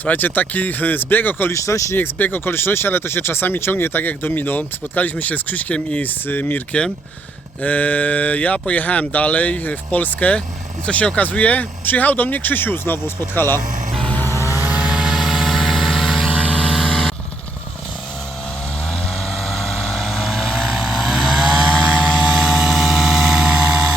Słuchajcie, taki e, zbieg okoliczności, niech zbieg okoliczności, ale to się czasami ciągnie tak jak domino. Spotkaliśmy się z Krzyśkiem i z e, Mirkiem. E, Ja pojechałem dalej w Polskę i co się okazuje? Przyjechał do mnie Krzysiu znowu z Podhala.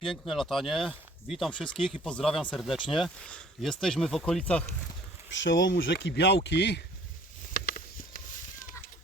Piękne latanie. Witam wszystkich i pozdrawiam serdecznie. Jesteśmy w okolicach przełomu rzeki Białki.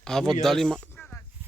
A w Tu oddali, ma...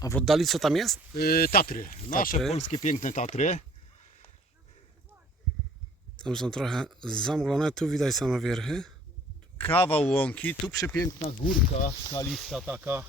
A w oddali co tam jest? Yy, Tatry. Nasze Tatry. polskie piękne Tatry. Tam są trochę zamglone, tu widać same wierchy. Kawał łąki. Tu przepiękna górka skalista taka.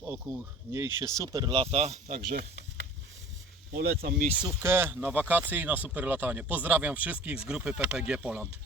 Wokół niej się super lata. Także polecam miejscówkę na wakacje i na super latanie. Pozdrawiam wszystkich z grupy PPG Poland.